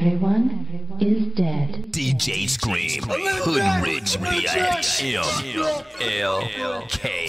Everyone is dead. DJ Scream, Hood Rich BX, M L K.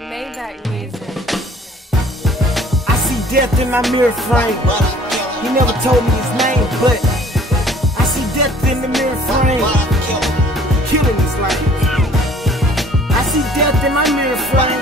Maybach music. I see death in my mirror frame. He never told me his name, but I see death in the mirror frame. Killing his life. I see death in my mirror frame.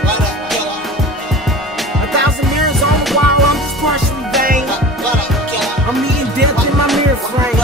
I'm meeting death in my mirror frame.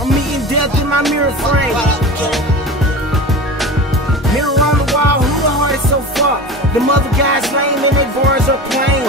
I'm meeting death in my mirror frame. Mirror on the wall, who the heart is so far? The mother guys lame and they bars are plain.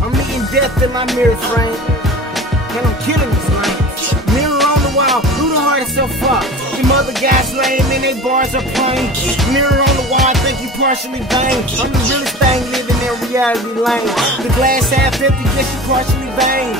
I'm meeting death in my mirror frame. And I'm killing this lane. Mirror on the wall, who the heart is so far? The mother guys lame and they bars are plain. Mirror on the wall, I think you partially vain. I'm the realest thing living in reality lane. The glass half empty, guess you partially vain.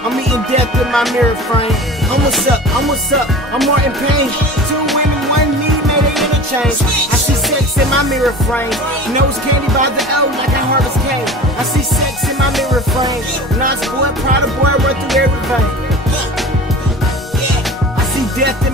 I'm eating death in my mirror frame. I'm what's up, I'm what's up, I'm more in pain. Two women, one me, made an interchange. I see sex in my mirror frame. Nose candy by the L like I harvest cane. I see sex in my mirror frame. Nice boy, proud of boy, run through every vein.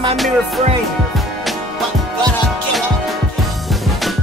I see death in my mirror frame.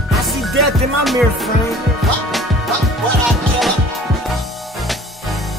I see death in my mirror frame.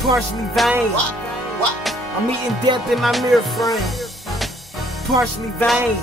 Partially vain. I'm eating death in my mirror frame. Partially vain.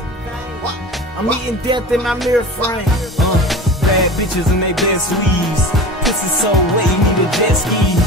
I'm eating death in my mirror frame. Uh, bad bitches and they best weaves. Pussy so wet, you need a jet ski.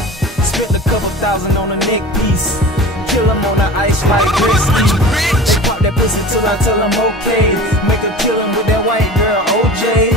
Spent a couple thousand on a neck piece. Kill 'em on the ice like Gretzky. Pop that pussy till I tell 'em okay. Make a kill 'em with that white girl OJ.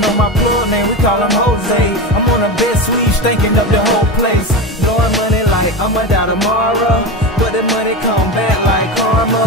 Know my plug name, we call him Jose. I'm on a best weave, thinking up the whole place. Blowing money like I'ma die tomorrow. But the money come back like karma.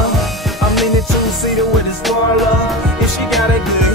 I'm in the two seater with a spoiler. If she got a good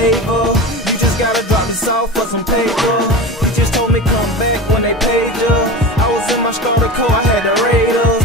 favor. You just gotta drop this off for some paper. He just told me come back when they paid you. I was in my starter car, I had the Raiders.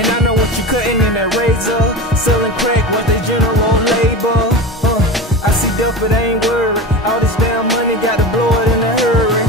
And I know what you cutting in that razor. Selling crack, what they general on labor. Uh, I see death, but I ain't worried. All this damn money, gotta blow it in a hurry.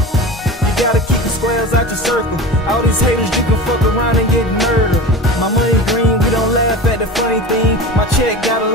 You gotta keep the squares out your circle. All these haters, you can fuck around and get murdered. My money green, we don't laugh at the funny thing. My check got a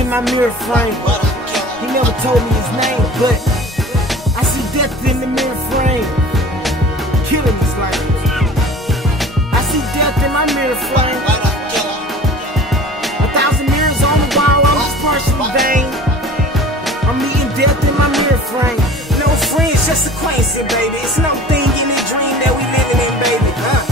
in my mirror frame. He never told me his name, but I see death in the mirror frame. Killing his life. I see death in my mirror frame. A thousand mirrors on the wall, I'm just partially vain. I'm meeting death in my mirror frame. No friends, just acquaintances, baby. It's no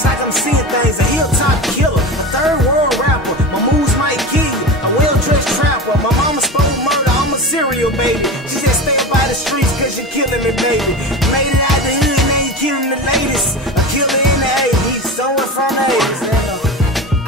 It's like I'm seeing things. A hilltop killer, a third world rapper. My moves might kill you. A well-dressed trapper. My mama spoke murder. I'm a serial baby. She said stay by the streets cause you're killing me, baby. Made it out the hood, now you killing the latest. A killer in the 80s, somewhere from the 80s.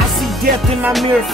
I see death in my mirror